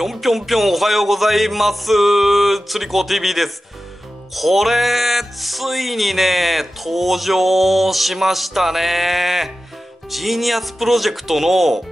ぴょんぴょんぴょんおはようございます。釣り子 TV です。これついにね登場しましたね。ジーニアスプロジェクトの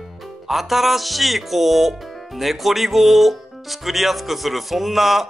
新しいこうネコリグを作りやすくするそんな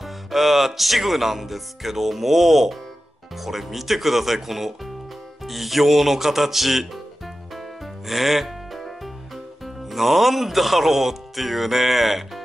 器具なんですけどもこれ見てくださいこの異形の形。ね。なんだろうっていうね。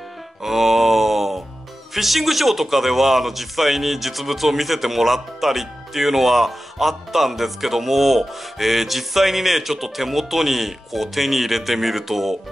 フィッシングショーとかではあの実際に実物を見せてもらったりっていうのはあったんですけども、えー、実際にねちょっと手元にこう手に入れてみると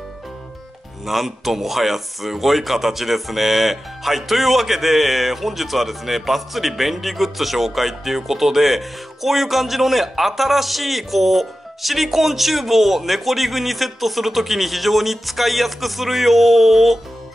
なんともはやすごい形ですね。はい。というわけで、本日はですね、バス釣り便利グッズ紹介っていうことで、こういう感じのね、新しい、こう、シリコンチューブを猫リグにセットするときに非常に使いやすくするよ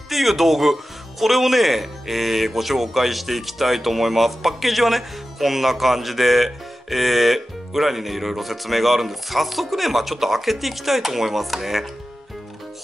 っていう道具。これをね、えー、ご紹介していきたいと思います。パッケージはね、こんな感じで、えー、裏にね、いろいろ説明があるんです。早速ね、まあちょっと開けていきたいと思いますね。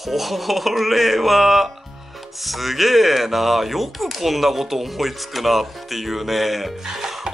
これは、すげえな。よくこんなこと思いつくなっていうね、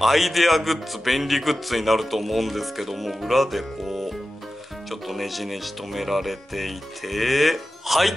アイデアグッズ、便利グッズになると思うんですけども、裏でこう、ちょっとねじねじ止められていて、はい。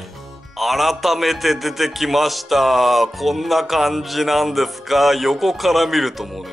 改めて出てきました。こんな感じなんですが、横から見るともうね、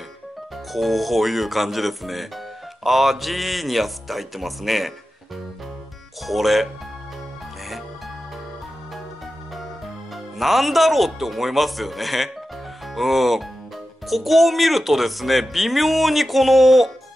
こういう感じですね。あー、ジーニアスって入ってますね。これ、ねなんだろうって思いますよね。うん。ここを見るとですね、微妙にこの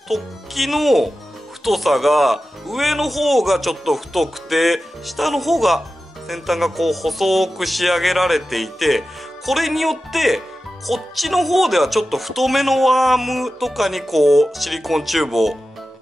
突起の太さが上の方がちょっと太くて、下の方が先端がこう細く仕上げられていて、これによってこっちの方ではちょっと太めのワームとかにこうシリコンチューブを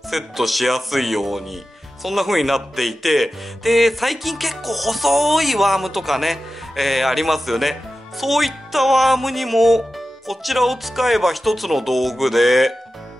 セットしやすいようにそんな風になっていてで最近結構細いワームとかねえー、ありますよね。そういったワームにもこちらを使えば一つの道具で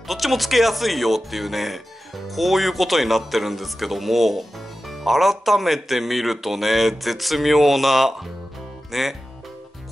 どっちもつけやすいよっていうねこういうことになってるんですけども改めて見るとね絶妙なね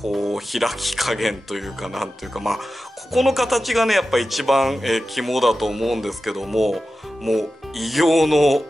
こう開き加減というかなんというかまあここの形がねやっぱ一番、えー、肝だと思うんですけどももう異形の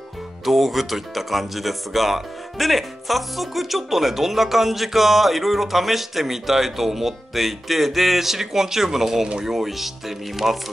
道具といった感じですがでね早速ちょっとねどんな感じかいろいろ試してみたいと思っていてでシリコンチューブの方も用意してみます。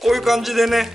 こういう感じでね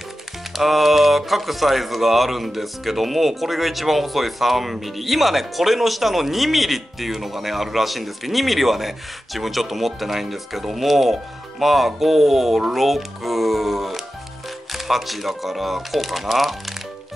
あ各サイズがあるんですけどもこれが一番細い 3mm 今ねこれの下の 2mm っていうのがねあるらしいんですけど 2mm はね自分ちょっと持ってないんですけどもまあ568だからこうかな。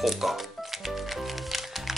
こうか。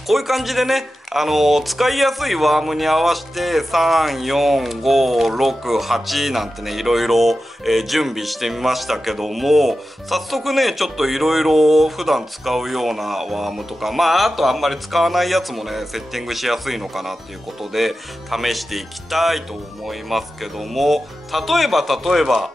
こういう感じでねあの、使いやすいワームに合わせて34568なんてねいろいろ、え、準備してみましたけども早速ねちょっといろいろ普段使うようなワームとかまああとあんまり使わないやつもねセッティングしやすいのかなっていうことで試していきたいと思いますけども例えば例えば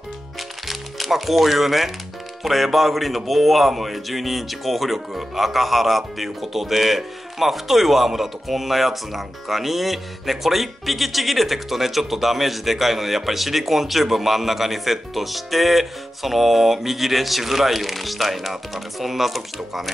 まあこういうねこれエバーグリーンの棒ワーム12インチ高浮力赤原っていうことでまあ太いワームだとこんなやつなんかにねこれ1匹ちぎれてくとねちょっとダメージでかいのでやっぱりシリコンチューブ真ん中にセットしてその右れしづらいようにしたいなとかねそんな時とかね、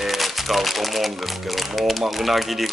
え、使うと思うんですけどもまあうなぎリグで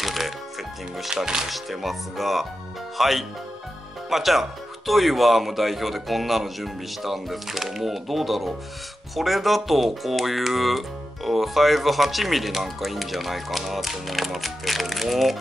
セッティングしたりもしてますがはい。まあじゃあ太いワーム代表でこんなの準備したんですけどもどうだろうこれだとこういうサイズ 8mm なんかいいんじゃないかなと思いますけどもはい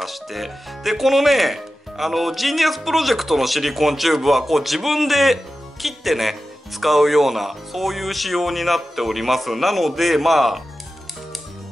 出してでこのねあのジーニアスプロジェクトのシリコンチューブはこう自分で切ってね使うようなそういう仕様になっておりますなのでま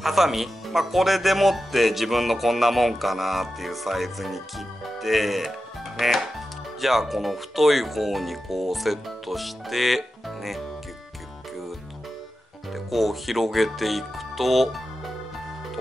あハサミ、まあ、これでもって自分のこんなもんかなっていうサイズに切ってね。じゃあこの太い方にこうセットしてねキュッキュッキュッと。でこう広げていくと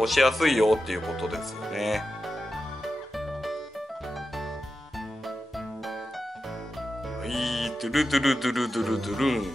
通しやすいよっていうことですよね。はいトゥルトゥルトゥルトゥルトゥルン。ね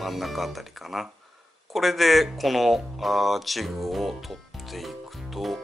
真ん中あたりかな。これでこのあチグを取っていくと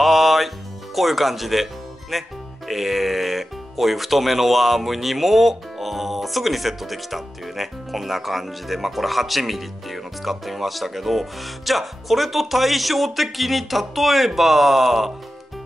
はーい。こういう感じでね。えー、こういう太めのワームにもすぐにセットできたっていうね。こんな感じで。まあこれ 8mm っていうのを使ってみましたけど。じゃあこれと対照的に例えば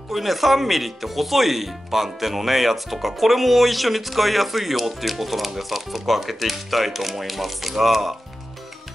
こういうね 3mm って細い番手のねやつとかこれも一緒に使いやすいよっていうことなんで早速開けていきたいと思いますが。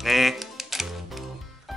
ね。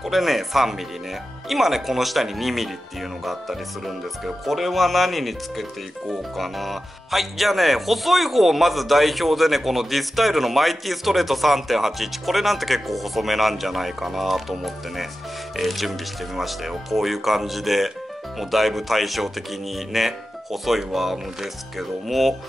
これね 3mm ね。今ねこの下に 2mm っていうのがあったりするんですけどこれは何につけていこうかな。はいじゃあね細い方をまず代表でねこのディスタイルのマイティストレート3.81これなんて結構細めなんじゃないかなと思ってね、えー、準備してみましたよ。こういう感じでもうだいぶ対照的にね細いワームですけども。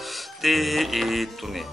でえー、っとね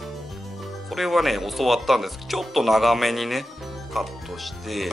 これはね教わったんです。ちょっと長めにねカットして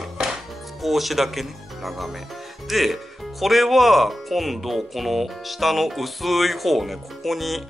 少しだけね。長め。でこれは今度この下の薄い方ねここに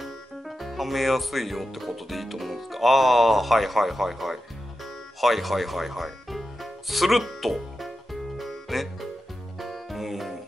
はめやすいよってことでいいと思うんですか？ああーはいはいはいはい。はいはいはいはい。スルッとね。う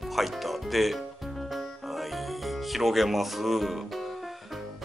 ん入った。ではい広げます。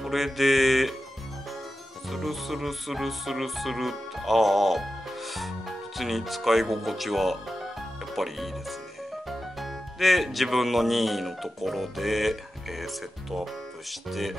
これでスルスルスルスルスルってああ別に使い心地はぱりいいですね。で自分の任意のところで、えー、セットアップして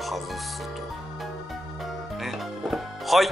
外すと。ね。はい。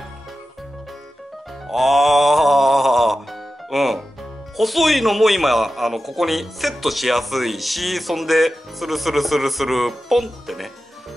ああうん。細いのも今あのここにセットしやすいしそんでスルスルスルスルポンってね。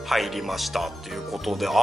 入りましたっていうことでああ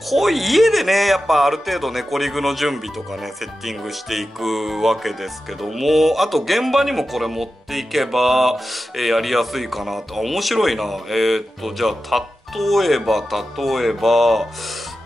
こう家でねやっぱある程度ねコリグの準備とかねセッティングしていくわけですけどもあと現場にもこれ持っていけば、えー、やりやすいかなと。面白いな。えー、っとじゃあ例えば例えば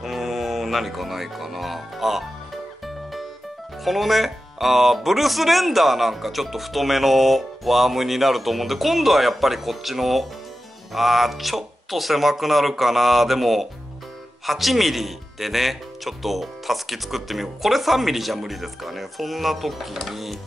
うーん何かないかな。あこのねあブルースレンダーなんかちょっと太めのワームになると思うんで今度はやっぱりこっちのあちょっと狭くなるかな。でも 8mm でねちょっとたすき作ってみよう。これ 3mm じゃ無理ですからね。そんな時に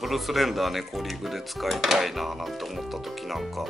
ブルースレンダーねコリグで使いたいななんて思った時なんか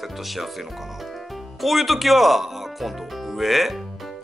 セットしやすいのかな。こういう時は今度上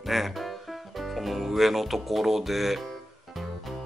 ねこの上のところで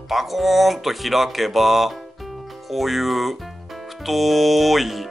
バコーンと開けばこういう太い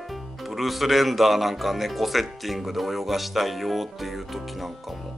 ルースレンダーなんか猫セッティングで泳がしたいよっていう時なんかも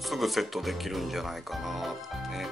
すぐセットできるんじゃないかなね。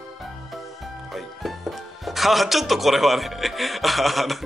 はい。あちょっとこれはねあなんか。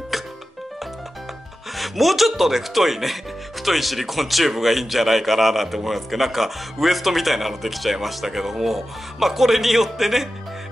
もうちょっとね太いね。太いシリコンチューブがいいんじゃないかななんて思いますけどなんかウエストみたいなのできちゃいましたけども。まあこれによってね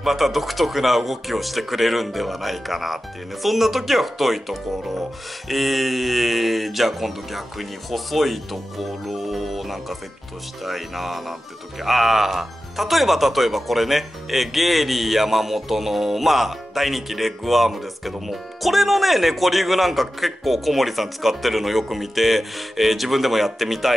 また独特な動きをしてくれるんではないかなっていうね。そんな時は太いところ。えー、じゃあ今度逆に細いところをなんかセットしたいなーなんて時。ああ例えば例えばこれね、え、ゲイリー山本のまあ大人気レッグワームですけども。これのねネコリグなんか結構小森さん使ってるのよく見て、えー、自分でもやってみた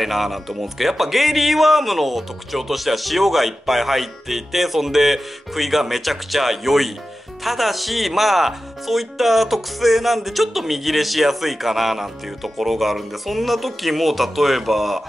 いななんて思うんですけど。やっぱゲイリーワームの特徴としては塩がいっぱい入っていてそんで食いがめちゃくちゃ良い。ただしまあそういった特性なんでちょっと見切れしやすいかななんていうところがあるんで。そんな時も例えば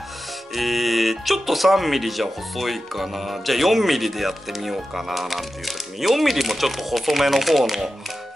えー、ちょっと 3mm じゃ細いかな。じゃあ 4mm でやってみようかななんていう時に。4mm もちょっと細めの方の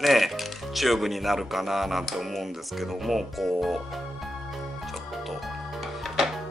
ねチューブになるかななんて思うんですけどもこうちょっと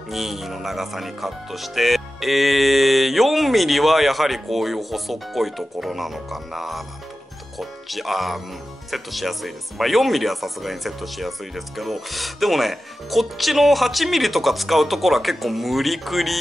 任意の長さにカットして。えー、4mm はやはりこういう細っこいところなのかななんて。こっちあうんセットしやすいです。まあ 4mm はさすがにセットしやすいですけどでもねこっちの 8mm とか使うところは結構無理くり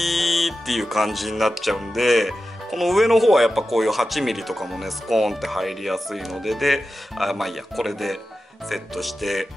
っていう感じになっちゃうんでこの上の方はやっぱこういう 8mm とかもねスコーンって入りやすいのでであまあいいやこれでセットして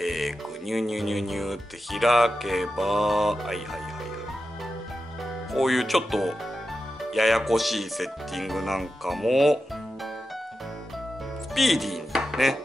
えー、ニューニューニューニューって開けばはいはいはいはい。こういうちょっとややこしいセッティングなんかもスピーディーにね、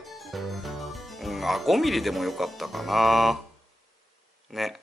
うん、あ 5mm でもよかったかな。ね。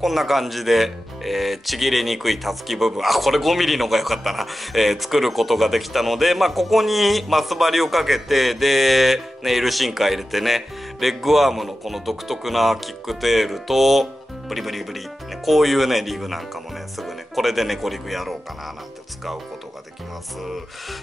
こんな感じで、えー、ちぎれにくいたすき部分。あこれ 5mm の方が良かったな、えー、作ることができたので、まあ、ここにマス針をかけてでネイルシンカー入れてねレッグアームのこの独特なキックテールとブリブリブリってねこういうねリグなんかもねすぐねこれで猫リグやろうかななんて使うことができます。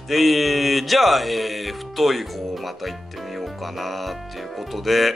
でじゃあ、えー、太い方をまた行ってみようかなっていうことでう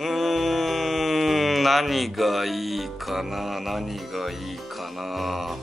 ーん何がいいかな何がいいかな。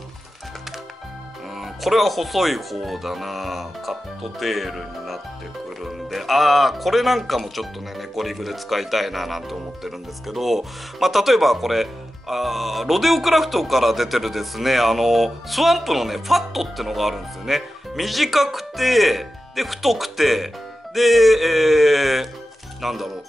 これは細い方だな。カットテールになってくるんで。ああこれなんかもちょっとね猫リグで使いたいななんて思ってるんですけど、まあ、例えばこれあロデオクラフトから出てるですね。あのスワンプのねファットってのがあるんですよね。短くてで太くてで、えー、なんだろう。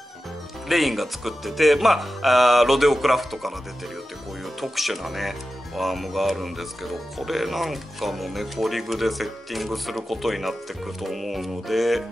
レインが作っててまあロデオクラフトから出てるよってこういう特殊なねワームがあるんですけどこれなんかも猫リグでセッティングすることになってくると思うので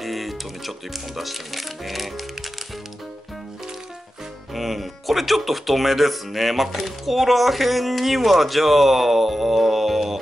えーとねちょっと1本出してみますね。うんこれちょっと太めですね。まあここら辺にはじゃあ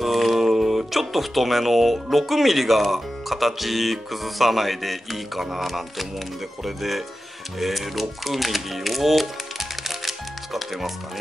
うちょっと太めの 6mm が形崩さないでいいかななんて思うんでこれで、えー、6mm を使ってますかね。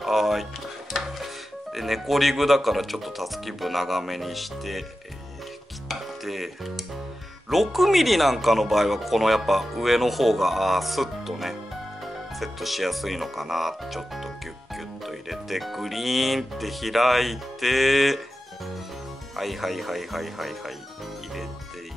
はい。で猫リグだからちょっとたすき部長めにして、えー、切って6ミリなんかの場合はこのやっぱ上の方があスッとねセットしやすいのかな。ちょっとギュッギュッと入れてグリーンって開いてはいはいはいはいはいはい入れていっ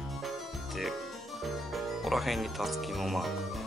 てここら辺にたすきのマークが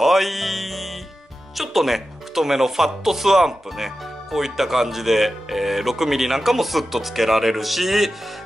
はい。ちょっとね太めのファットスワンプねこういった感じで、えー、6mm なんかもスッとつけられるし、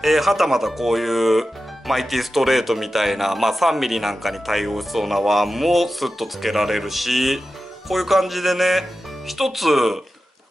えー、はたまたこういうマイティストレートみたいな、まあ、3mm なんかに対応しそうなワンもスッとつけられるしこういう感じでね一つ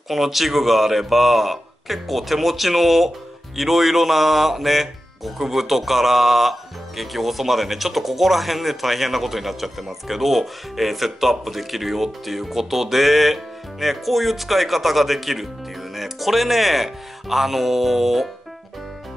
このチグがあれば結構手持ちのいろいろなね極太から激細までねちょっとここら辺ね大変なことになっちゃってますけど、えー、セットアップできるよっていうことで、ね、こういう使い方ができるっていうねこれねあのー、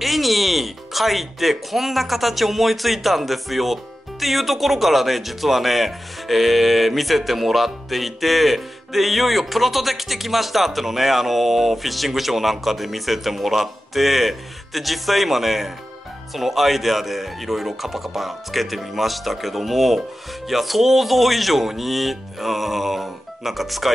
絵に描いてこんな形思いついたんですよっていうところからね実はね、えー、見せてもらっていてでいよいよプロトできてきましたってのねあのー、フィッシングショーなんかで見せてもらってで実際今ねそのアイデアでいろいろカパカパつけてみましたけどもいや想像以上にうんなんか使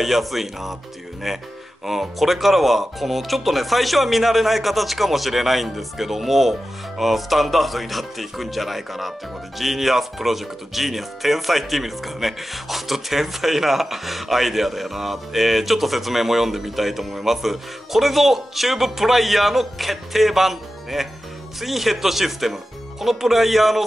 いやすいなっていうね、うん、これからはこのちょっとね最初は見慣れない形かもしれないんですけども、うん、スタンダードになっていくんじゃないかなっていうことでジーニアスプロジェクトジーニアス天才って意味ですからね。ほんと天才なアイデアだよな、えー、ちょっと説明も読んでみたいと思います。これぞチューブプライヤーの決定版。ね。ツインヘッドシステム。このプライヤーの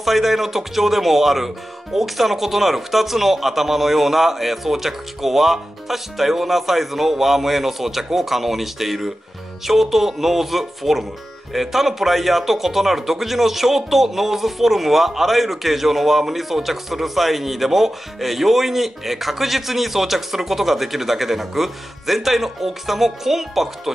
最大の特徴でもある大きさの異なる2つの頭のような、え装着機構は多種多様なサイズのワームへの装着を可能にしている。ショートノーズフォルム。他のプライヤーと異なる独自のショートノーズフォルムはあらゆる形状のワームに装着する際にでも、容易に、確実に装着することができるだけでなく全体の大きさもコンパクト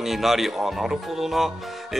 になりあなるほどな、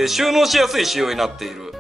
収納しやすい仕様になっている、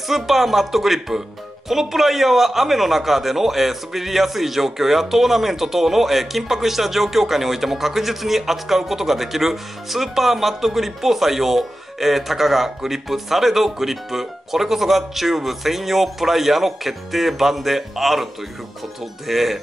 スーパーマットグリップ。このプライヤーは雨の中での、え、滑りやすい状況やトーナメント等の、え、緊迫した状況下においても確実に扱うことができるスーパーマットグリップを採用。えー、たかがグリップされどグリップ。これこそがチューブ専用プライヤーの決定版であるということで。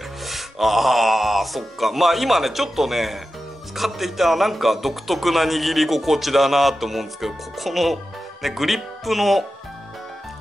あーそっか。まあ今ねちょっとね使っていたなんか独特な握り心地だなと思うんですけどここの、ね、グリップの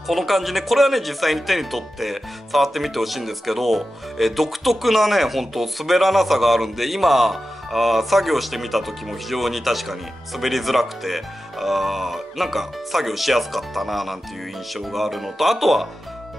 この感じねこれはね実際に手に取って触ってみてほしいんですけど、えー、独特なねほんと滑らなさがあるんで今あ作業してみた時も非常に確かに滑りづらくてあなんか作業しやすかったななんていう印象があるのとあとは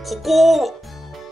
ここ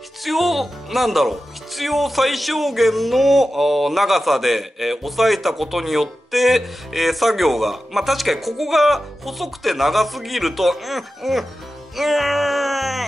必要なんだろう必要最小限の長さで、えー、抑えたことによって、えー、作業がまあ確かにここが細くて長すぎるとうんうんうーん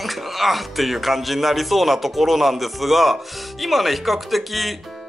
っていう感じになりそうなところなんですが今ね比較的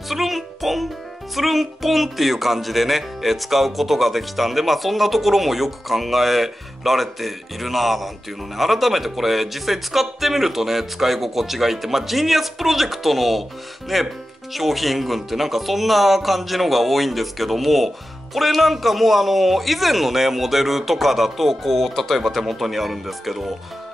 つるんぽんつるんぽんっていう感じでね、えー、使うことができたんでまあそんなところもよく考えられているなぁなんていうのね。改めてこれ実際使ってみるとね使い心地がいいってまあジーニアスプロジェクトのね商品群ってなんかそんな感じのが多いんですけどもこれなんかもうあの以前のねモデルとかだとこう例えば手元にあるんですけど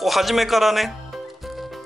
こう初めからね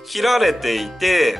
切られていて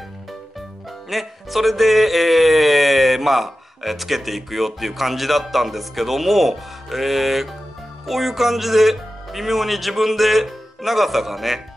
ねそれで、えー、まあつけていくよっていう感じだったんですけども、えー、こういう感じで微妙に自分で長さがね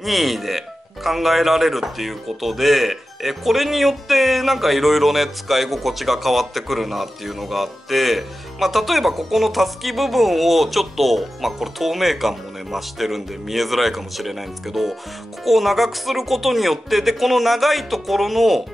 任意で考えられるっていうことでえこれによってなんかいろいろね使い心地が変わってくるなっていうのがあって、まあ、例えばここのたすき部分をちょっと、まあ、これ透明感もね増してるんで見えづらいかもしれないんですけどここを長くすることによってでこの長いところの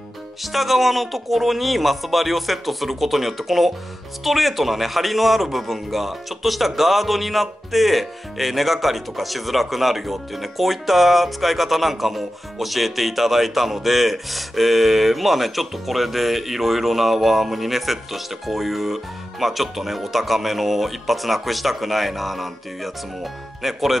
下側のところにマス針をセットすることによってこのストレートなね張りのある部分がちょっとしたガードになって、え、根がかりとかしづらくなるよっていうねこういった使い方なんかも教えていただいたので、え、まあねちょっとこれでいろいろなワームにねセットしてこういうまあちょっとねお高めの一発なくしたくないななんていうやつもねこれ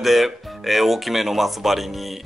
で、え、大きめのマス針に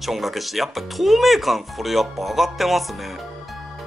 ちょんがけしてやっぱり透明感これやっぱ上がってますね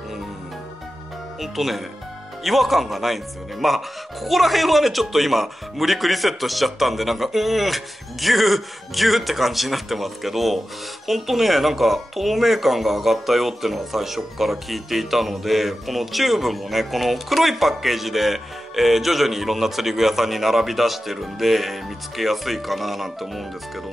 うん。ほんとね違和感がないんですよね。まあここら辺はねちょっと今無理くりセットしちゃったんでなんかうんギューギューって感じになってますけどほんとねなんか透明感が上がったよっていうのは最初から聞いていたのでこのチューブもねこの黒いパッケージで、えー、徐々にいろんな釣り具屋さんに並び出してるんで、えー、見つけやすいかななんて思うんですけど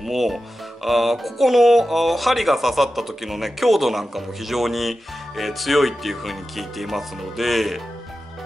もあここの針が刺さった時のね強度なんかも非常に、えー、強いっていう風に聞いていますので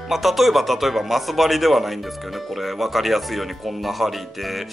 まあ、例えば例えばマス針ではないんですけどね。これ分かりやすいようにこんな針で、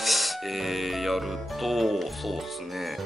えー、やるとそうですね。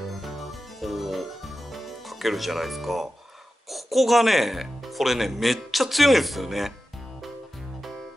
こうかけるじゃないですか。ここがねこれねめっちゃ強いんですよね。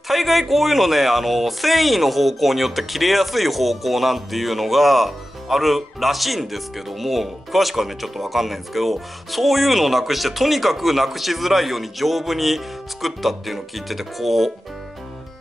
大概こういうのねあの繊維の方向によって切れやすい方向なんていうのがあるらしいんですけども詳しくはねちょっと分かんないんですけどそういうのをなくしてとにかくなくしづらいように丈夫に作ったっていうのを聞いててこう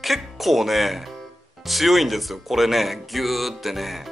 結構ね強いんですよ。これねギューってね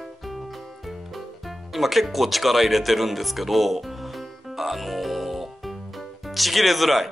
今結構力入れてるんですけどあのー、ちぎれづらい。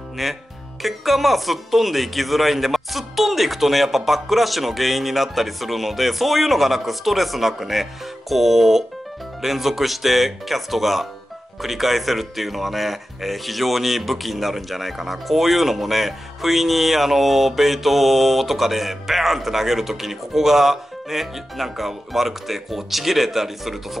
ね。結果まあすっ飛んでいきづらいんで、まあ、すっ飛んでいくとねやっぱバックラッシュの原因になったりするのでそういうのがなくストレスなくねこう連続してキャストが繰り返せるっていうのはね、えー、非常に武器になるんじゃないかな。こういうのもね不意にあのベイトとかでバーンって投げる時にここがねなんか悪くてこうちぎれたりするとそ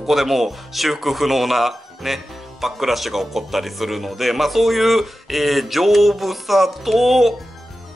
こでもう修復不能なねバックラッシュが起こったりするので、まあ、そういう、えー、丈夫さと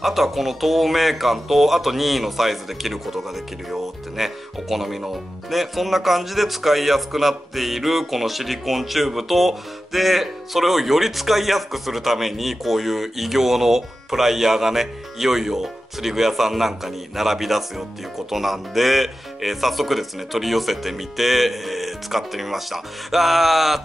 あとはこの透明感とあと任意のサイズで切ることができるよってねお好みのねそんな感じで使いやすくなっているこのシリコンチューブとでそれをより使いやすくするためにこういう異形のプライヤーがねいよいよ釣り具屋さんなんかに並び出すよっていうことなんで、えー、早速ですね取り寄せてみて、えー、使ってみました。あー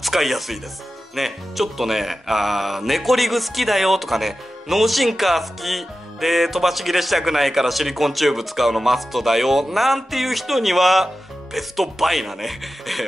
使いやすいです。ねちょっとねあ猫リグ好きだよとかね脳進化好き。で飛ばし切れしたくないからシリコンチューブ使うのマストだよ。なんていう人にはベストバイなね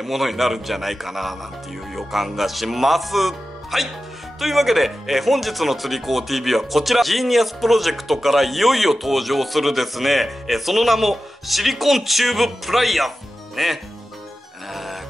ものになるんじゃないかななんていう予感がします。はい。というわけで、えー、本日の釣り子 TV はこちら。ジーニアスプロジェクトからいよいよ登場するですね、えー、その名もシリコンチューブプライヤー。ね。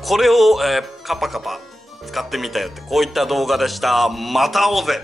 これを、えー、カパカパ使ってみたよって。こういった動画でした。また会おうぜ。